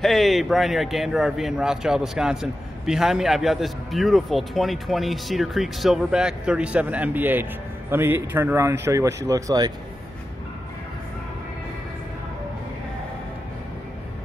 Hey, Brian here at Gander RV in Rothschild, Wisconsin. Behind me, I've got this beautiful 2020 Cedar Creek Silverback 37 MBH. Let me get you turned around and show you what she looks like.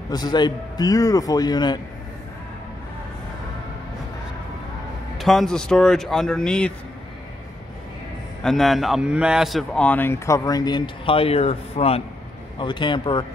This is a beautiful unit. Tons of storage underneath. And then a massive awning covering the entire front of the camper.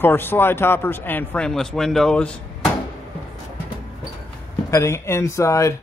Course, slide toppers and frameless windows. Heading inside,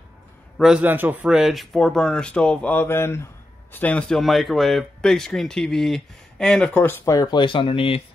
residential fridge, four burner stove oven, stainless steel microwave, big screen TV, and of course fireplace underneath.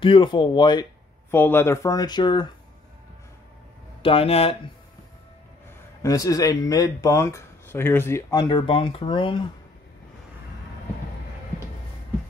Beautiful white faux leather furniture, dinette, and this is a mid bunk. So here's the under bunk room.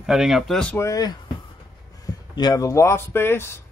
Heading up this way, you have the loft space,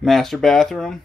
master bathroom,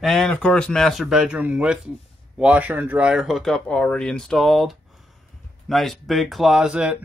and of course master bedroom with washer and dryer hookup already installed. Nice big closet,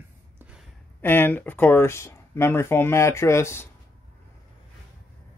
and of course memory foam mattress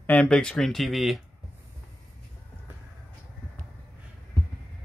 and big screen TV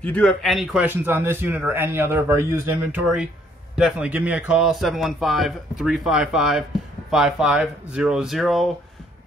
If you do have any questions on this unit or any other of our used inventory, definitely give me a call, 715-355-5500.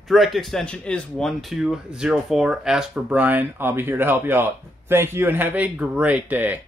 Direct extension is 1204. Ask for Brian. I'll be here to help you out. Thank you and have a great day.